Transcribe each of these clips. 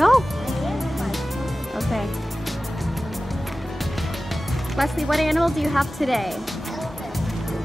Go. Okay. Leslie, what animal do you have today?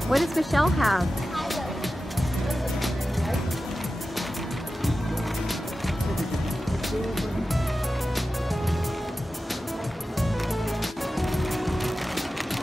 What does Michelle have?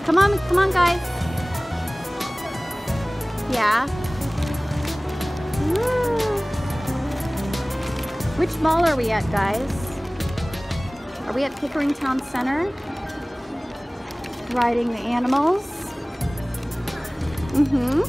Come on, come on guys. Yeah. Which mall are we at, guys? Are we at Pickering Town Center? Riding the animals. Mm-hmm.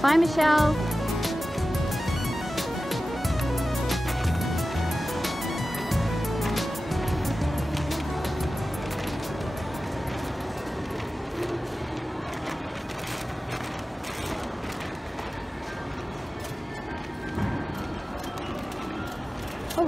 Bye, Michelle.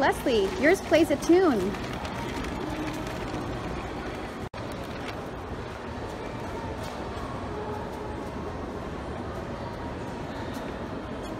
Leslie, yours plays a tune.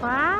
Wow!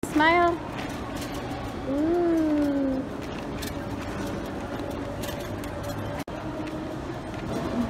Smile. Ooh.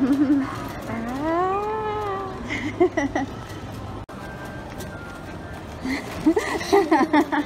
ah.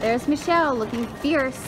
There's Michelle looking fierce,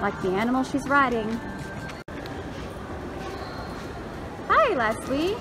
like the animal she's riding. Hi, Leslie.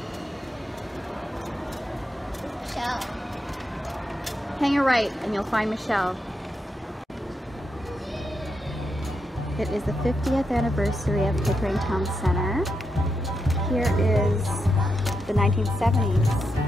Michelle. Hang a right and you'll find Michelle. It is the 50th anniversary of Pickering Town Center. Here is the 1970s.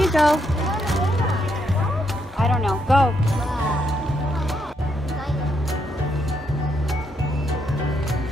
There you go. I don't know. Go.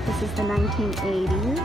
This is the 1980s.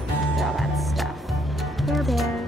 Look at all that stuff. Care Bear.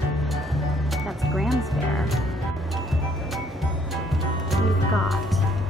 That's Graham's Bear. We've got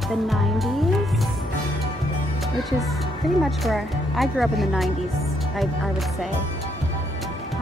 the 90s, which is pretty much where I grew up in the 90s, I, I would say.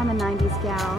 I'm a 90s gal.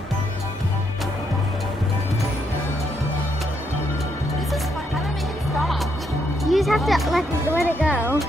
This is fun. How do I make it stop? You just have to let, let it go.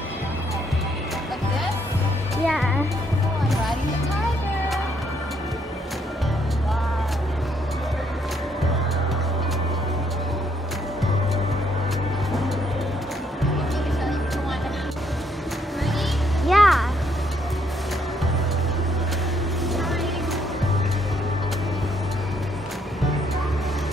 Like this? Yeah.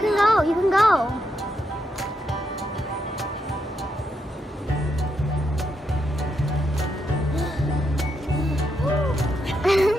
Can go. You can go.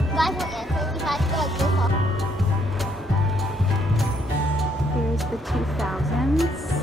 Here's the 2000s.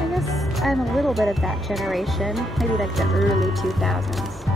I guess I'm a little bit of that generation, maybe like the early 2000s,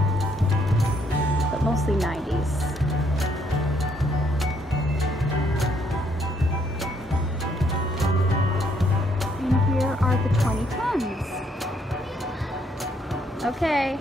but mostly 90s. Are the 2010s. Okay.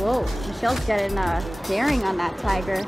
Whoa, Michelle's getting uh, daring on that tiger.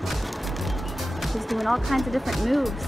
She's doing all kinds of different moves.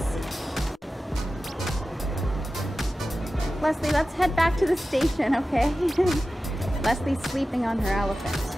Leslie, let's head back to the station, okay? Leslie's sleeping on her elephant.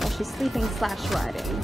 Well, she's sleeping slash riding.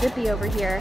Zippy over here.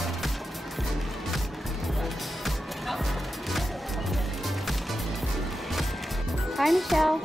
Hi, Michelle.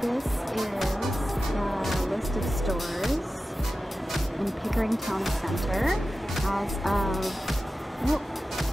This is the list of stores in Pickering Town Center as of,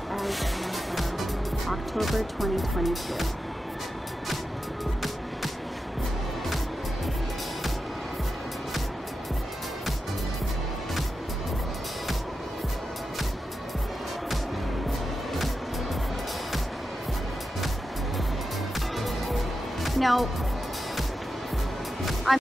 as of um, October 2022. Now,